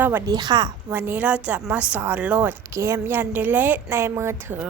สวัสดีค่ะ วันนี้เราจะมาสอนโหลดเกมยันเดเลในมือถือ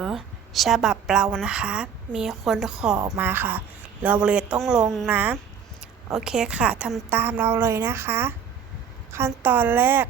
ฉบับเรานะคะ มีคนขอมาค่ะ เราเลยต้องลงนะ โอเคค่ะทำตามเราเลยนะคะ ขั้นตอนแรก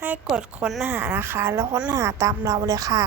ให้กดค้นหานะคะ แล้วค้นหาตามเราเลยค่ะ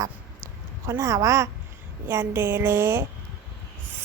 ค้นหาว่ายันเดเล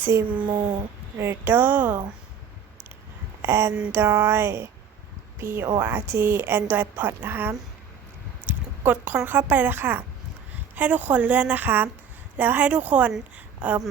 ซิมูเลเตอร์ Android P O R T Android Pod นะคะ กดคนเข้าไปแล้วค่ะ ให้ทุกคนเลื่อนนะคะ แล้วให้ทุกคนเอ่ม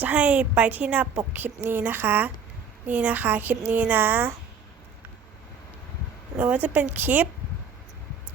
จะให้ไปที่หน้าปกคลิปนี้นะคะ นี่นะคะคลิปนี้นะ หรือว่าจะเป็นคลิป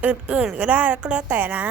อื่นๆก็ได้แล้วก็แล้วแต่นะ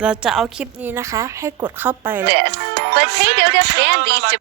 เราจะเอาคลิปนี้นะคะ ให้กดเข้าไปเลย this. But pay Dodo fan these to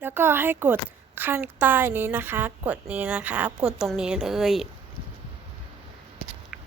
แล้วก็ให้กด ข้างใต้นี้นะคะ กดนี้นะคะ กดตรงนี้เลย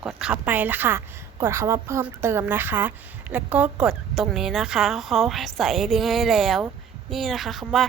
กดเข้าไปแล้วค่ะ กดคำว่าเพิ่มเติมนะคะ แล้วก็กดตรงนี้นะคะเขาใส่ลิงก์ให้แล้ว นี่นะคะคำว่า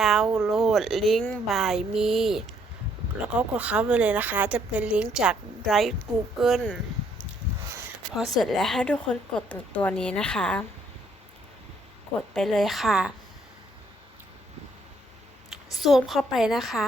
ดาวน์โหลดลิงก์ by me แล้วก็กดเข้าไปเลยนะคะ จะเป็นลิงก์จาก Drive Google พอเสร็จแล้วให้ทุกคนกดตรงตัวนี้นะคะ กดไปเลยค่ะ ซูมเข้าไปนะคะ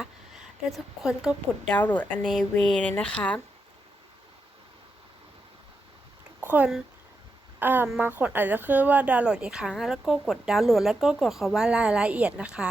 แล้วทุกคนก็กดดาวน์โหลดอันเวเลยนะคะ ทุกคนอ่าบางคนอาจจะขึ้นว่าดาวน์โหลดอีกครั้ง แล้วก็กดดาวน์โหลดแล้วก็กดคำว่ารายละเอียดนะคะ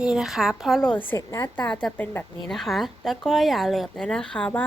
นี่นะคะพอโหลดเสร็จหน้าตาจะเป็นแบบนี้นะคะ แล้วก็อย่าลืมเลยนะคะว่า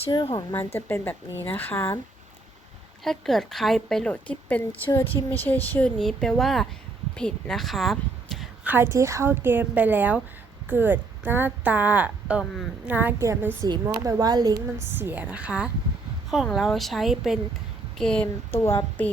ชื่อของมันจะเป็นแบบนี้นะคะ ถ้าเกิดใครไปโหลดที่เป็นชื่อที่ไม่ใช่ชื่อนี้แปลว่าผิดนะคะ ใครที่เข้าเกมไปแล้ว เกิดหน้าตาเอ่มหน้าเกมเป็นสีม่วงแปลว่าลิงก์มันเสียนะคะ ของเราใช้เป็นเกมตัวปี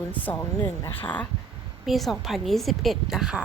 2021 นะคะปี2021 นะคะ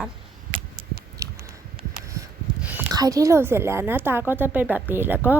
ใครที่โหลดเสร็จแล้วหน้าตาก็จะเป็นแบบนี้แล้วก็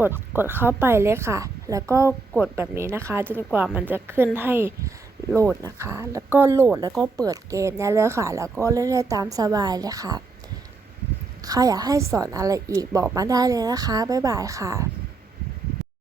กดกดเข้าไปเลยค่ะ แล้วก็กดแบบนี้นะคะ จนกว่ามันจะขึ้นให้ โหลดนะคะ แล้วก็โหลดแล้วก็เปิดเกมได้เลยค่ะ แล้วก็เล่นได้ตามสบายเลยค่ะใครอยากให้สอนอะไรอีกบอกมาได้เลยนะคะ บ๊ายบายค่ะ